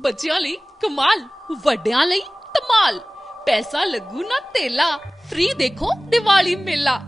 ਬੱਚਿਆਂ ਲਈ ਕਮਾਲ, ਵੱਡਿਆਂ ਲਈ ਧਮਾਲ। ਪੈਸਾ ਲੱਗੂ ਨਾ ਤੇਲਾ ਫ੍ਰੀ ਦੇਖੋ ਦੀਵਾਲੀ ਮੇਲਾ।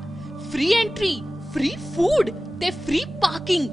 ਫ੍ਰੀ ਐਂਟਰੀ ਫ੍ਰੀ ਫੂਡ ਤੇ ਫ੍ਰੀ ਪਾਰਕਿੰਗ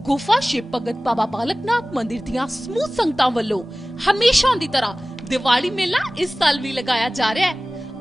ਗੁਫਾ ਸ਼ਿਵ ਭਗਤ ਬਾਬਾ ਬਾਲਕਨਾਥ ਮੰਦਿਰ ਦੀਆਂ ਸਮੂਹ ਸੰਗਤਾਂ ਵੱਲੋਂ ਹਮੇਸ਼ਾ ਦੀ ਤਰ੍ਹਾਂ ਦੀਵਾਲੀ ਮੇਲਾ ਇਸ ਸਾਲ ਵੀ ਲਗਾਇਆ ਜਾ ਰਿਹਾ ਹੈ।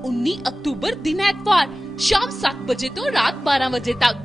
19 ਅਕਤੂਬਰ ਦਿਨ ਐਤਵਾਰ, ਸ਼ਾਮ 7 ਵਜੇ ਤੋਂ ਰਾਤ 12 ਵਜੇ ਤੱਕ।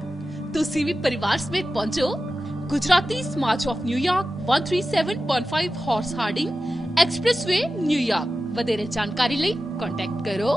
ਤੁਸੀਂ ਵੀ ਪਰਿਵਾਰ ਸਮੇਤ ਪਹੁੰਚੋ। Gujarati Samaj of New York 137.5 Horace Harding Expressway New York ਵਧੇਰੇ ਜਾਣਕਾਰੀ ਲਈ ਕੰਟੈਕਟ ਕਰੋ।